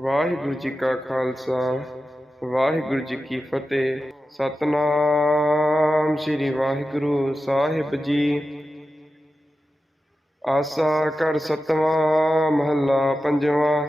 ਵਾਹਿਗੁਰੂ ਜੀ ਕਾ ਖਾਲਸਾ, ਵਾਹਿਗੁਰੂ ਜੀ ਕੀ ਫਤਿਹ। ਸਤਨਾਮ ਸ੍ਰੀ ਵਾਹਿਗੁਰੂ ਸਾਹਿਬ ਜੀ। ਆਸਾ ਕਰ ਸਤਵਾਂ, ਮਹੱਲਾ ਪੰਜਵਾਂ।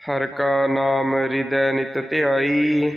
ਹਰ ਕਾ ਨਾਮ ਹਿਰਦੈ ਨਿਤ ਧਿਆਈ।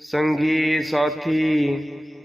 ਸੰਗੀ ਸਾਥੀ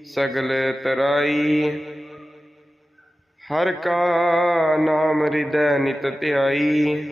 ਸਗਲ ਤਰਾਈ। ਹਰ ਕਾ ਨਾਮ ਹਿਰਦੈ ਨਿਤ ਧਿਆਈ।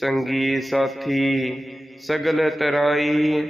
ਸੰਗੀ ਸਾਥੀ, ਸਗਲ ਤਰਾਈ।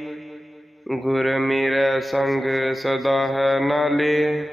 ਗੁਰ ਮੇਰਾ ਸੰਗ ਸਦਾ ਹੈ ਨਾਲੇ।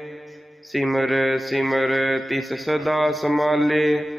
ਸਿਮਰ ਸਿਮਰ ਤਿਸ ਸਦਾ ਸਮਾਲੇ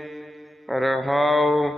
ਰਹਾਉ,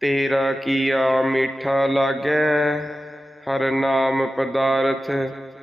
ਤੇਰਾ ਕੀਆ ਮਿੱਠਾ ਲਾਗੈ। ਹਰ ਨਾਮ ਪਦਾਰਥ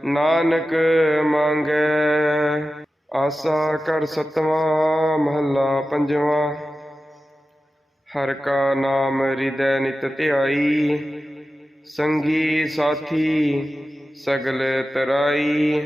ਨਾਨਕ ਮੰਗੈ। ਆਸਾ ਕਰ ਸਤਵਾਂ, ਮਹੱਲਾ ਪੰਜਵਾਂ। ਹਰ ਕਾ ਨਾਮ ਹਿਰਦੈ ਨਿਤ ਧਿਆਈ, ਸੰਗੀ ਸਾਥੀ ਸਗਲ ਤਰਾਈ।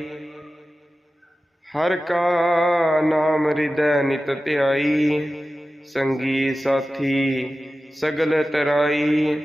ਹਰ ਕਾ ਨਾਮ ਹਿਰਦੈ ਨਿਤ ਧਿਆਈ, ਸੰਗੀ ਸਾਥੀ ਸਗਲ ਤਰਾਈ।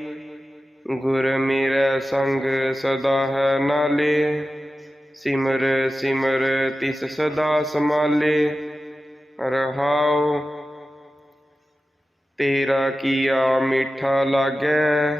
ਗੁਰ ਮੇਰਾ ਸੰਗ ਸਦਾ ਹੈ ਨਾਲੇ, ਸਿਮਰ ਸਿਮਰ ਤਿਸ ਸਦਾ ਸਮਾਲੇ ਰਹਾਓ ਤੇਰਾ ਕੀਆ ਮਿੱਠਾ ਲਾਗੈ,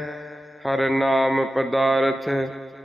ਹਰ ਨਾਮ ਪਦਾਰਥ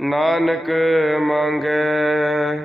ਨਾਨਕ ਮੰਗੈ।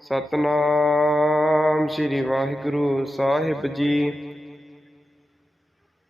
ਸਤਨਾਮ ਸ੍ਰੀ ਵਾਹਿਗੁਰੂ ਸਾਹਿਬ ਜੀ।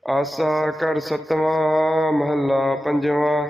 ਆਸਾ ਕਰ ਸਤਵਾਂ ਮਹੱਲਾ ਪੰਜਵਾਂ।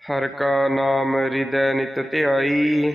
ਹਰ ਕਾ ਨਾਮ ਹਿਰਦੈ ਨਿਤ ਧਿਆਈ,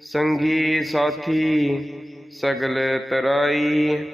ਸੰਗੀ ਸਾਥੀ ਸਗਲ ਤਰਾਈ।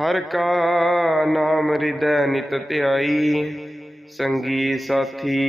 ਹਰ ਕਾ ਨਾਮ ਹਿਰਦੈ ਨਿਤ ਧਿਆਈ, ਸੰਗੀ ਸਾਥੀ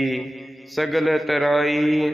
ਸਗਲ ਤਰਾਈ।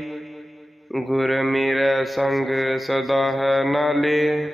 ਗੁਰ ਮੇਰਾ ਸੰਗ ਸਦਾ ਹੈ ਨਾਲੇ,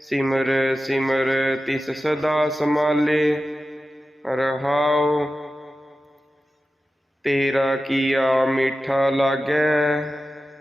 ਸਿਮਰ ਸਿਮਰ ਤਿਸ ਸਦਾ ਸਮਾਲੇ। ਰਹਾਉ, ਤੇਰਾ ਕੀਆ ਮਿੱਠਾ ਲਾਗੈ,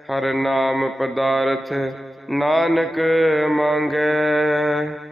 ਹਰ ਨਾਮ ਪਦਾਰਥ ਨਾਨਕ ਮੰਗੈ।